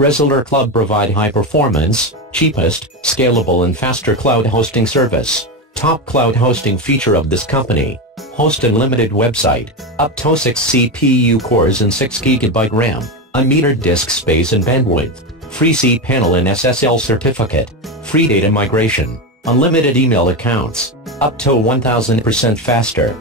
ResellerClub provide high-performance, cheapest, scalable and faster cloud hosting service. Top cloud hosting feature of this company. Host unlimited website, up to 6 CPU cores and 6GB RAM, unmetered disk space and bandwidth, free cPanel and SSL certificate, free data migration, unlimited email accounts, up to 1000% faster.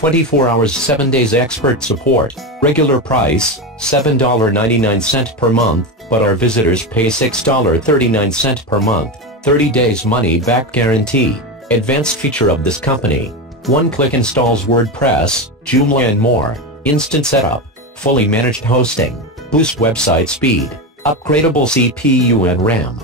24 hours 7 days expert support, regular price, $7.99 per month, but our visitors pay $6.39 per month, 30 days money back guarantee, advanced feature of this company, one-click installs WordPress, Joomla and more, instant setup, fully managed hosting, boost website speed, upgradable CPU and RAM,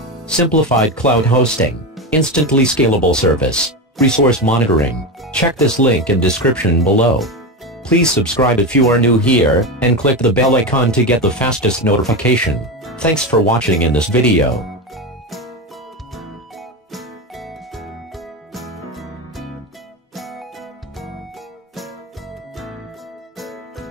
simplified cloud hosting, instantly scalable service, resource monitoring. Check this link in description below. Please subscribe if you are new here, and click the bell icon to get the fastest notification. Thanks for watching in this video.